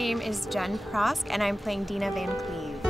name is Jenn Proske, and I'm playing Dina Van Cleve.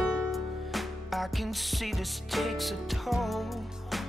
I can see this takes a toll.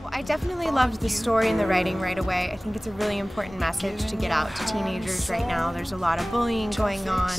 I definitely loved the story and the writing right away. I think it's a really important message to get out to teenagers right now. There's a lot of bullying going on,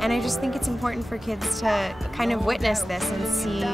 and I just think it's important for kids to kind of witness this and see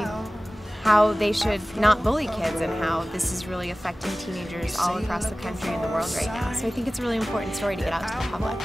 how they should not bully kids and how this is really affecting teenagers all across the country and the world right now. So I think it's a really important story to get out to the public.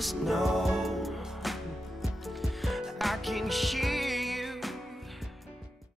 Just know I can hear